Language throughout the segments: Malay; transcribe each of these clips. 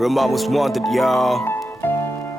Rumah most wanted, y'all.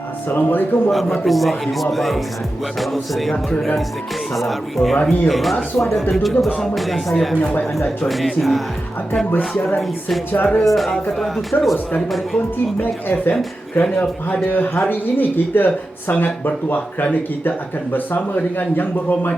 Assalamualaikum warahmatullahi wabarakatuh. Salam sejahtera dan salam pelangi rasuah dan tentunya bersama dengan saya penyampai anda. Choi di sini. akan bersiaran secara uh, kata orang tu terus daripada Konti Mac FM kerana pada hari ini kita sangat bertuah kerana kita akan bersama dengan yang berhormat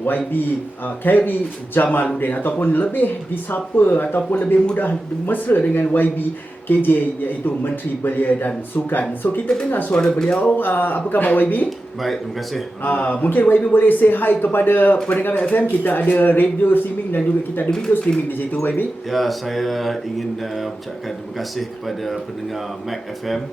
YB uh, Khairi Jamaluddin ataupun lebih disapa ataupun lebih mudah mesra dengan YB KJ iaitu Menteri Belia dan Sukan. So kita dengar suara beliau. Uh, apa khabar YB? Baik, terima kasih. Uh, mungkin YB boleh say hi kepada pendengar FM. Kita ada radio streaming dan juga kita ada video streaming di situ YB. Ya, saya ingin uh, ucapkan terima kasih kepada pendengar Mac FM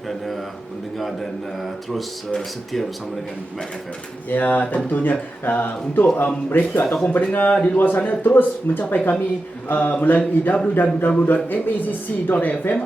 kerana mendengar dan uh, terus uh, setia bersama dengan Mac FM. Ya, tentunya uh, untuk um, mereka ataupun pendengar di luar sana terus mencapai kami uh, melalui www.mazc.fm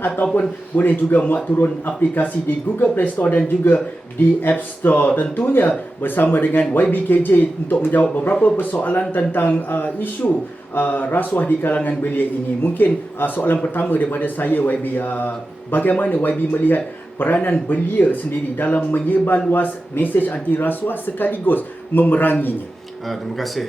ataupun boleh juga muat turun aplikasi di Google Play Store dan juga di App Store. Tentunya bersama dengan YBKJ untuk menjawab beberapa persoalan tentang uh, isu uh, rasuah di kalangan belia ini. Mungkin uh, soalan pertama daripada saya YB, uh, bagaimana YB melihat peranan belia sendiri dalam menyebar luas mesej anti rasuah sekaligus memeranginya? Uh, terima kasih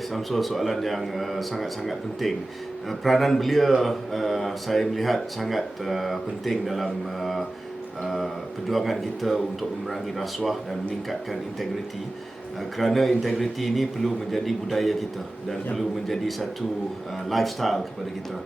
Samsul soalan yang uh, sangat-sangat penting. Uh, peranan belia uh, saya melihat sangat uh, penting dalam uh, uh, perjuangan kita untuk memerangi rasuah dan meningkatkan integriti. Uh, kerana integriti ini perlu menjadi budaya kita dan ya. perlu menjadi satu uh, lifestyle kepada kita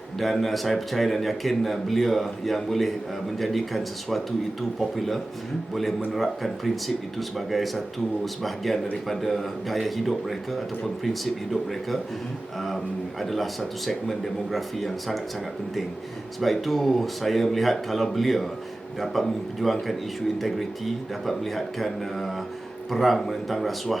dan uh, saya percaya dan yakin uh, belia yang boleh uh, menjadikan sesuatu itu popular mm-hmm. boleh menerapkan prinsip itu sebagai satu sebahagian daripada gaya hidup mereka ataupun prinsip hidup mereka mm-hmm. um, adalah satu segmen demografi yang sangat-sangat penting mm-hmm. sebab itu saya melihat kalau belia dapat memperjuangkan isu integriti dapat melihatkan uh, perang menentang rasuah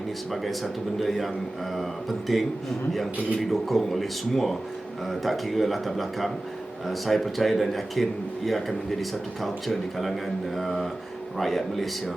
ini sebagai satu benda yang uh, penting mm-hmm. yang perlu didukung oleh semua Uh, tak kira latar belakang. Uh, saya percaya dan yakin ia akan menjadi satu culture di kalangan uh, rakyat Malaysia.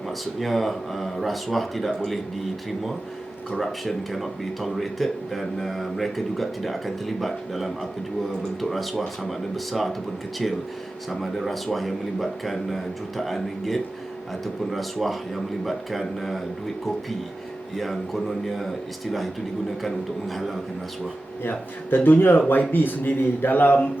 Maksudnya uh, rasuah tidak boleh diterima. Corruption cannot be tolerated dan uh, mereka juga tidak akan terlibat dalam apa jua bentuk rasuah sama ada besar ataupun kecil. Sama ada rasuah yang melibatkan uh, jutaan ringgit ataupun rasuah yang melibatkan uh, duit kopi yang kononnya istilah itu digunakan untuk menghalalkan rasuah. Ya, tentunya YB sendiri dalam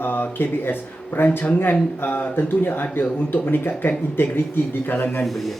uh, KBS perancangan uh, tentunya ada untuk meningkatkan integriti di kalangan belia.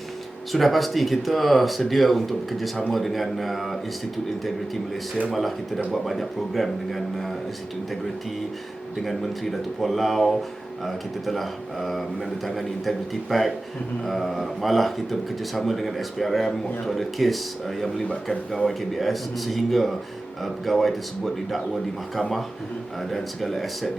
Sudah pasti kita sedia untuk bekerjasama dengan uh, Institut Integriti Malaysia malah kita dah buat banyak program dengan uh, Institut Integriti dengan Menteri Datuk Paul Lau Uh, kita telah uh, menandatangani integrity pact mm-hmm. uh, malah kita bekerjasama dengan SPRM waktu yeah. ada kes uh, yang melibatkan pegawai KBS mm-hmm. sehingga uh, pegawai tersebut didakwa di mahkamah mm-hmm. uh, dan segala aset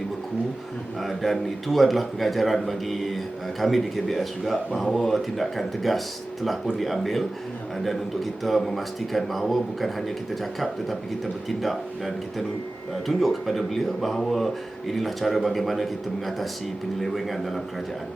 dibeku mm-hmm. uh, dan itu adalah pengajaran bagi uh, kami di KBS juga bahawa mm-hmm. tindakan tegas telah pun diambil yeah. uh, dan untuk kita memastikan bahawa bukan hanya kita cakap tetapi kita bertindak dan kita uh, tunjuk kepada beliau bahawa inilah cara bagaimana kita mengatasi penyelewengan dalam kerajaan.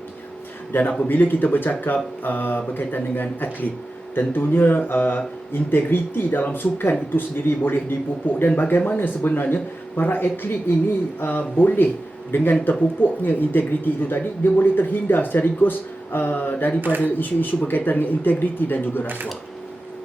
Dan apabila kita bercakap uh, berkaitan dengan atlet, tentunya uh, integriti dalam sukan itu sendiri boleh dipupuk dan bagaimana sebenarnya para atlet ini uh, boleh dengan terpupuknya integriti itu tadi dia boleh terhindar sekaligus uh, daripada isu-isu berkaitan dengan integriti dan juga rasuah.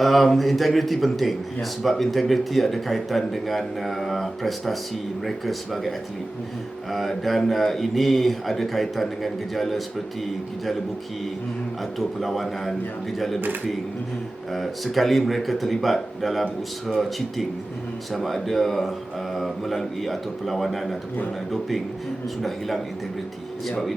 Um, integriti penting yeah. sebab integriti ada kaitan dengan uh, prestasi mereka sebagai atlet mm-hmm. uh, dan uh, ini ada kaitan dengan gejala seperti gejala buki mm-hmm. atau perlawanan, yeah. gejala doping. Mm-hmm. Uh, sekali mereka terlibat dalam usaha cheating mm-hmm. sama ada uh, melalui atau perlawanan ataupun yeah. uh, doping mm-hmm. sudah hilang integriti. Sebab yeah.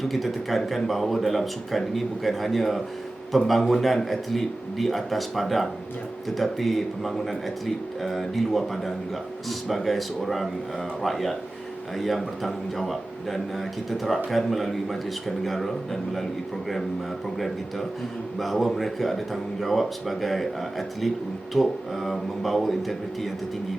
itu kita tekankan bahawa dalam sukan ini bukan hanya pembangunan atlet di atas padang ya. tetapi pembangunan atlet uh, di luar padang juga hmm. sebagai seorang uh, rakyat uh, yang bertanggungjawab dan uh, kita terapkan melalui Majlis Sukan Negara dan melalui program uh, program kita hmm. bahawa mereka ada tanggungjawab sebagai uh, atlet untuk uh, membawa integriti yang tertinggi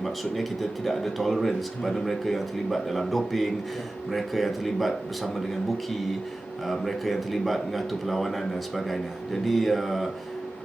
maksudnya kita tidak ada tolerance kepada hmm. mereka yang terlibat dalam doping ya. mereka yang terlibat bersama dengan buki Uh, mereka yang terlibat mengatur perlawanan dan sebagainya. Jadi uh,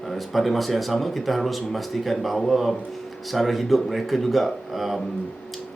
uh, pada masa yang sama kita harus memastikan bahawa sara hidup mereka juga um,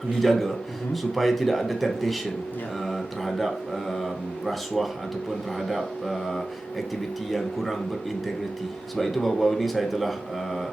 dijaga supaya tidak ada temptation Ya. uh, terhadap um, rasuah ataupun terhadap uh, aktiviti yang kurang berintegriti. Sebab itu baru-baru ini saya telah uh,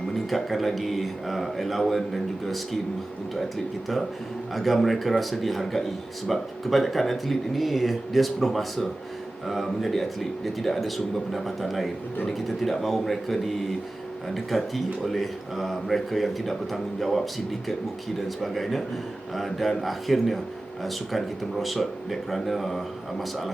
meningkatkan lagi uh, allowance dan juga skim untuk atlet kita agar mereka rasa dihargai. Sebab kebanyakan atlet ini dia sepenuh masa uh, menjadi atlet. Dia tidak ada sumber pendapatan lain. Jadi kita tidak mahu mereka di dekati oleh uh, mereka yang tidak bertanggungjawab sindiket buki dan sebagainya. Uh, dan akhirnya uh, sukan kita merosot dia kerana uh, masalah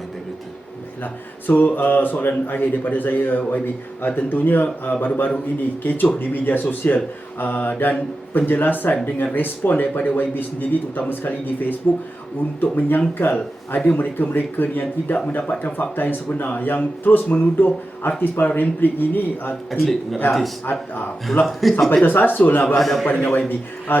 integriti Baiklah. So uh, soalan akhir daripada saya YB uh, tentunya uh, baru-baru ini kecoh di media sosial uh, dan penjelasan dengan respon daripada YB sendiri terutama sekali di Facebook untuk menyangkal ada mereka-mereka yang tidak mendapatkan fakta yang sebenar yang terus menuduh artis paralimpik ini uh, Atlet, bukan ya, artis. At, uh, pula sampai tersasul lah berhadapan dengan YB. Uh,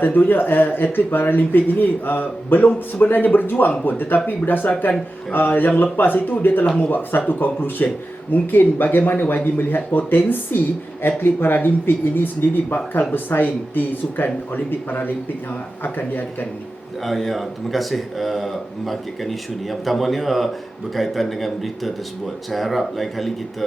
tentunya uh, atlet paralimpik ini uh, belum sebenarnya berjuang pun tetapi berdasarkan uh, yang lepas itu dia telah membuat satu conclusion. Mungkin bagaimana YB melihat potensi atlet paralimpik ini sendiri bakal bersaing di sukan Olimpik Paralimpik yang akan diadakan ini. Uh, ya, terima kasih uh, membangkitkan isu ni. Yang pertamanya uh, berkaitan dengan berita tersebut. Saya harap lain kali kita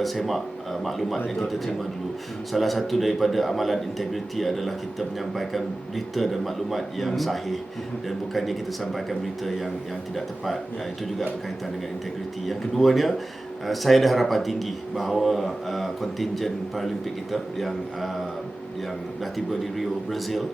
semak uh, maklumat yang Betul, kita terima ya. dulu. Salah satu daripada amalan integriti adalah kita menyampaikan berita dan maklumat yang Mhm. sahih dan bukannya kita sampaikan berita yang yang tidak tepat. Ya. Uh, itu juga berkaitan dengan integriti. Yang keduanya Uh, saya ada harapan tinggi bahawa uh, kontingen Paralimpik kita yang uh, yang dah tiba di Rio, Brazil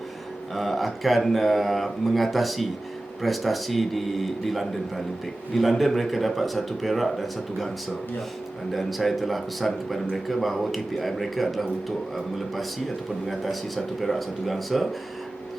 uh, akan uh, mengatasi prestasi di di London Paralympic. Di London mereka dapat satu perak dan satu gangsa. Ya. Dan saya telah pesan kepada mereka bahawa KPI mereka adalah untuk uh, melepasi ataupun mengatasi satu perak satu gangsa.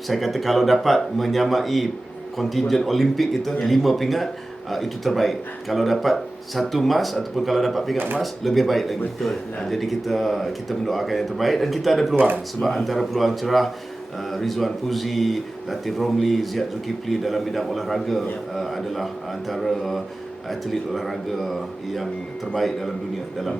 Saya kata kalau dapat menyamai kontingen Olimpik kita Ya. lima pingat uh, itu terbaik. Kalau dapat satu emas ataupun kalau dapat pingat emas lebih baik lagi. Betul. Uh, jadi kita kita mendoakan yang terbaik dan kita ada peluang sebab Hmm. antara peluang cerah uh, Rizwan Puzi, Latif Romli, Ziad Zulkifli dalam bidang olahraga Ya. uh, adalah antara atlet olahraga yang terbaik dalam dunia dalam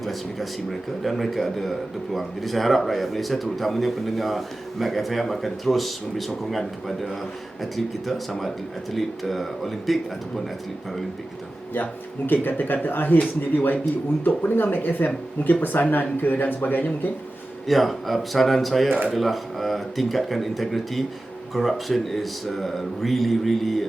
klasifikasi mereka dan mereka ada ada peluang. Jadi saya harap rakyat Malaysia terutamanya pendengar Mac FM akan terus memberi sokongan kepada atlet kita sama atlet, atlet uh, Olimpik ataupun atlet Paralimpik kita. Ya, mungkin kata-kata akhir sendiri YB untuk pendengar Mac FM, mungkin pesanan ke dan sebagainya mungkin? Ya, uh, pesanan saya adalah uh, tingkatkan integriti. Corruption is uh, really, really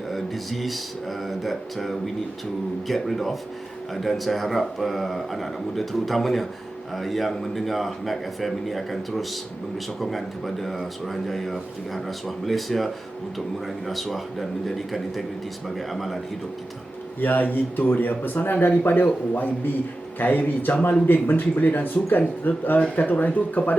a disease uh, that uh, we need to get rid of. Uh, dan saya harap uh, anak-anak muda terutamanya uh, yang mendengar Mac FM ini akan terus memberi sokongan kepada Suruhanjaya Pencegahan Rasuah Malaysia untuk mengurangi rasuah dan menjadikan integriti sebagai amalan hidup kita. Ya, itu dia pesanan daripada YB Khairi Jamaluddin, Menteri Belia dan Sukan uh, kata orang itu kepada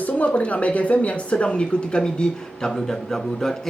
semua pendengar Mac FM yang sedang mengikuti kami di www.macc.fm.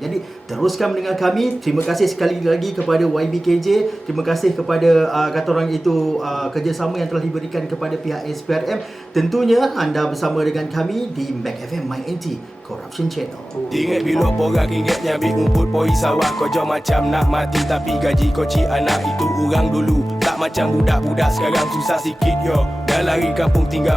Jadi teruskan mendengar kami. Terima kasih sekali lagi kepada YBKJ. Terima kasih kepada uh, kata orang itu uh, kerjasama yang telah diberikan kepada pihak SPRM. Tentunya anda bersama dengan kami di Mac FM My NT Corruption Channel. Ingat bila porang ingat nyambi umput poi sawah. Kau jauh macam nak mati tapi gaji kau cik anak. Itu orang dulu. Tak macam budak-budak sekarang susah sikit yo. Dah lari kampung tinggal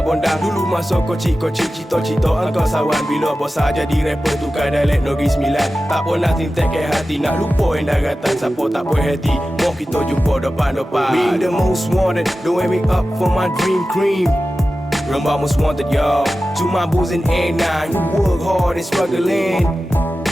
bondang. Dulu masuk kocik kocik cito-cito engkau sawan. Bila bos jadi rapper tukar dialek negeri sembilan Tak pernah tintek ke hati nak lupa yang daratan Siapa tak puas hati Mau kita jumpa depan-depan. Me the most wanted Don't wake me up for my dream cream Remember most wanted, y'all. To my boys in A9 who work hard and struggling.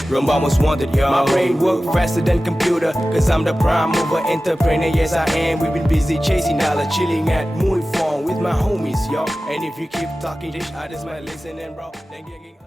Remember most wanted, y'all. My brain work faster than computer. Cause I'm the prime mover entrepreneur. Yes, I am. We've been busy chasing dollars, chilling at Moon Farm with my homies, y'all. And if you keep talking I just might listen and bro. Then.